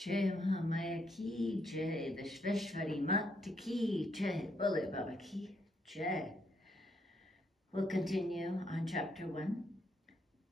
Jai Mahamaya ki jai, Vishveshwari Mata ki jai, Bole Baba ki jai. We'll continue on chapter one.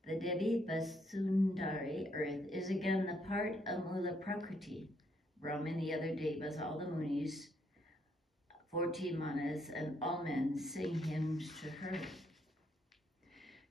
The Devi Vasundari earth is again the part of Mula Prakriti. Brahman, the other devas, all the munis, 14 manas, and all men sing hymns to her.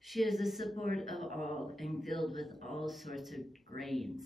She is the support of all and filled with all sorts of grains.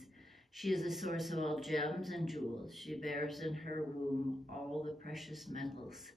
She is the source of all gems and jewels. She bears in her womb all the precious metals.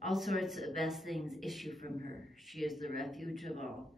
All sorts of best things issue from her. She is the refuge of all.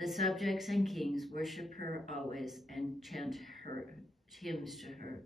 The subjects and kings worship her always and chant her hymns to her.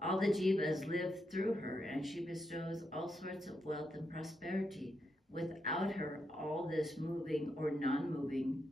All the jivas live through her, and she bestows all sorts of wealth and prosperity. Without her, all this moving or non-moving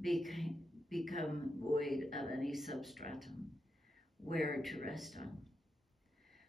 became, become void of any substratum, where to rest on.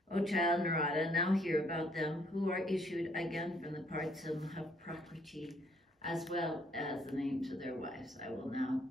O child Narada, now hear about them who are issued again from the parts of Prakriti, as well as the names of their wives. I will now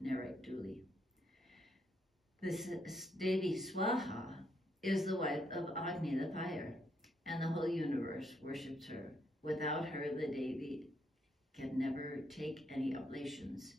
narrate duly. This Devi Swaha is the wife of Agni, the fire, and the whole universe worships her. Without her, the Devi can never take any oblations.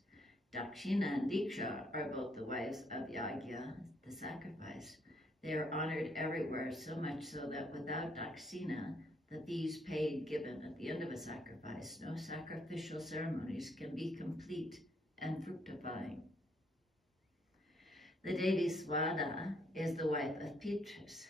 Dakshina and Diksha are both the wives of Yagya, the sacrifice. They are honored everywhere, so much so that without Dakshina, the fees paid given at the end of a sacrifice, no sacrificial ceremonies can be complete and fructifying. The Devi Swadha is the wife of Pitras.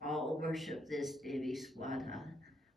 All worship this Devi Swadha,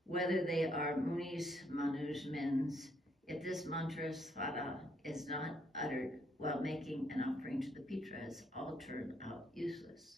whether they are munis, manus, mens. If this mantra Swadha is not uttered while making an offering to the Pitras, all turn out useless.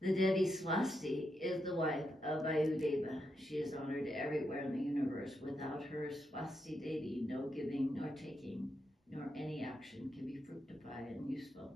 The Devi Swasti is the wife of Vayudeva. She is honored everywhere in the universe. Without her Swasti Devi, no giving nor taking, nor any action can be fructified and useful.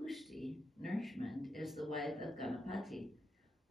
Pushti, nourishment, is the wife of Ganapati.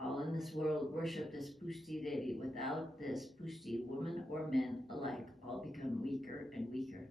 All in this world worship this Pushti Devi. Without this Pushti, women or men alike all become weaker and weaker.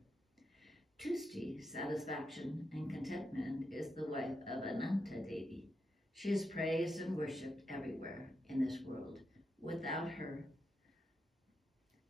Tusti, satisfaction and contentment, is the wife of Ananta Devi. She is praised and worshipped everywhere in this world. Without her,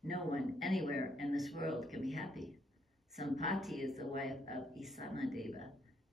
no one anywhere in this world can be happy. Sampati is the wife of Isana Deva,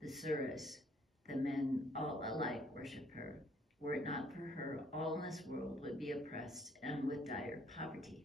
the Suras. The men all alike worship her. Were it not for her, all in this world would be oppressed and with dire poverty.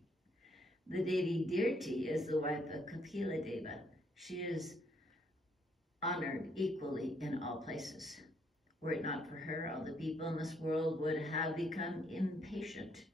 The Devi Dirti is the wife of Kapila Deva. She is honored equally in all places. Were it not for her, all the people in this world would have become impatient.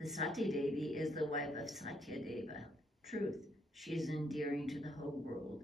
The Sati Devi is the wife of Satya Deva. Truth, she is endearing to the whole world.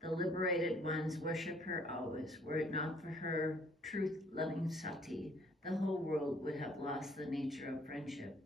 The liberated ones worship her always. Were it not for her truth-loving Sati, the whole world would have lost the nature of friendship.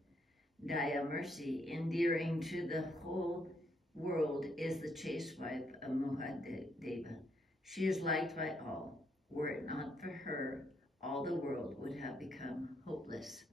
Daya Mercy, endearing to the whole world, is the chaste wife of Mahadeva. She is liked by all. Were it not for her, all the world would have become hopeless.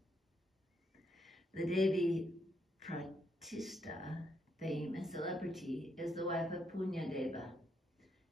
The Devi Pratista, fame and celebrity, is the wife of Punyadeva,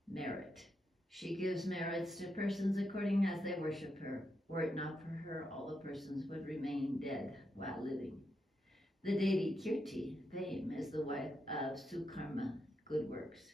merit. She gives merits to persons according as they worship her. Were it not for her, all the persons would remain dead while living. The Devi Kirti, fame, is the wife of Sukarma, good works.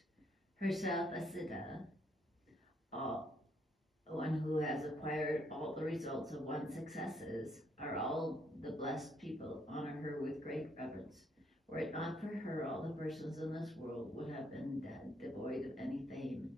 Herself a Siddha, all, one who has acquired all the results of one's successes, are all the blessed people honor her with great reverence. Were it not for her, all the persons in this world would have been dead, devoid of any fame.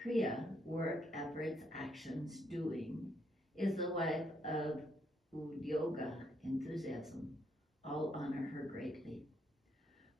Kriya, work, efforts, actions, doing, is the wife of Udyoga, enthusiasm. All honor her greatly.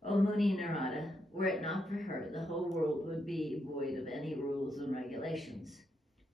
O Muni Narada, were it not for her, the whole world would be void of any rules and regulations.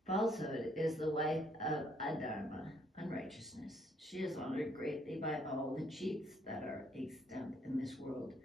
Falsehood is the wife of Adharma, unrighteousness. She is honored greatly by all the cheats that are extant in this world.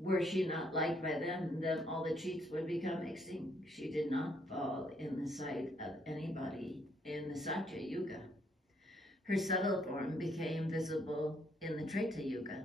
Were she not liked by them, then all the cheats would become extinct. She did not fall in the sight of anybody in the Satya Yuga. Her subtle form became visible in the Treta Yuga.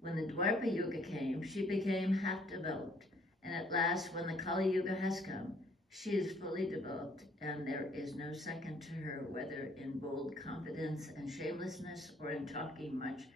When the Dwapara Yuga came, she became half developed, and at last, when the Kali Yuga has come, She is fully developed, and there is no second to her, whether in bold confidence and shamelessness or in talking much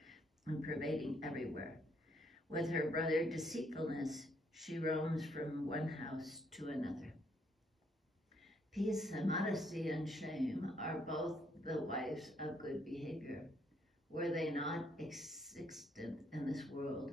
and pervading everywhere. With her brother deceitfulness, she roams from one house to another. Peace and modesty and shame are both the wives of good behavior. Were they not existent in this world,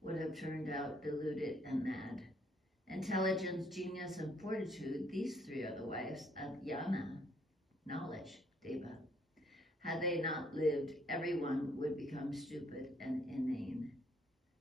would have turned out deluded and mad. Intelligence, genius, and fortitude, these three are the wives of Jnana, knowledge, Deva. Had they not lived, everyone would become stupid and inane.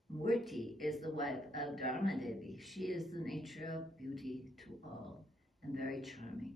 Murti is the wife of Dharma Devi. She is the nature of beauty to all and very charming.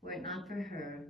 Were it not for her,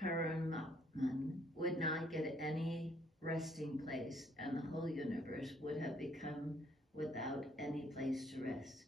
Paramatman would not get any resting place and the whole universe would have become without any place to rest.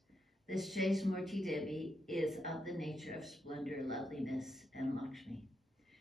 This chaste Murti Devi is of the nature of splendor, loveliness, and Lakshmi.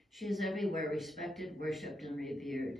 She is everywhere respected, worshipped, and revered.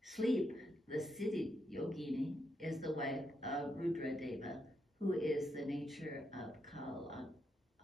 Sleep, the Siddhi Yogini, is the wife of Rudra Deva, who is the nature of Kal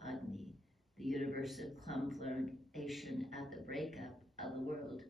Agni, the universe of conflagration at the breakup of the world.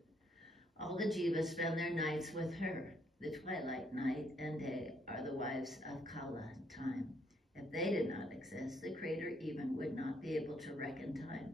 All the jivas spend their nights with her. The twilight, night, and day are the wives of Kala, time. If they did not exist, the creator even would not be able to reckon time.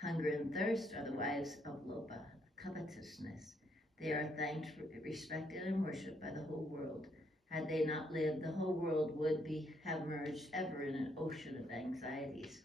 Hunger and thirst are the wives of Lobha, covetousness. They are thanked, respected, and worshipped by the whole world. Had they not lived, the whole world would be have merged ever in an ocean of anxieties.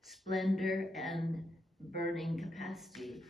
Splendor and burning capacity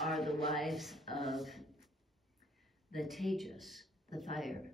are the wives of the Tejas, the fire.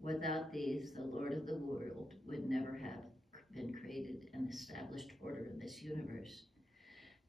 Without these, the Lord of the world would never have been created and established order in this universe.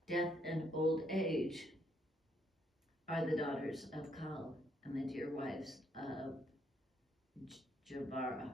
Death and old age are the daughters of Kal and the dear wives of Javara.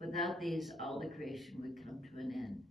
Without these, all the creation would come to an end.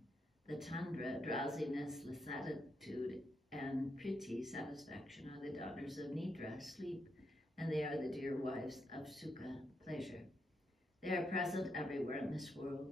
The tandra, drowsiness, lassitude, and priti, satisfaction, are the daughters of Nidra, sleep, and they are the dear wives of Sukha, pleasure. They are present everywhere in this world.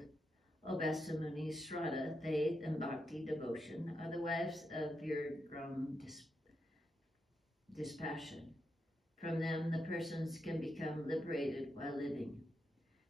O best of Shraddha, faith, and bhakti, devotion, are the wives of Vairagya, dispassion. From them, the persons can become liberated while living.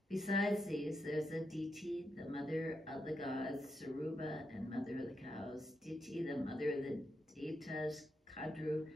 Besides these, there's Aditi, the mother of the gods, Surabhi, and mother of the cows, Diti, the mother of the Daityas, Kadru,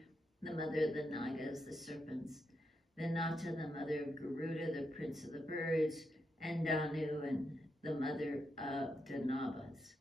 the mother of the Nagas, the serpents, Vinata, the mother of Garuda, the prince of the birds, and Danu, and the mother of Danavas.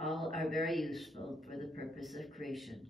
All are very useful for the purpose of creation,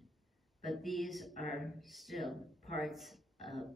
but these are still parts of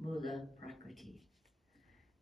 Mula Prakriti.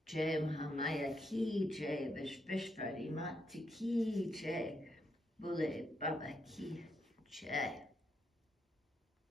Jai Mahamaya ki jai, Vishveshwari Mati ki jai, Bole Baba ki jai.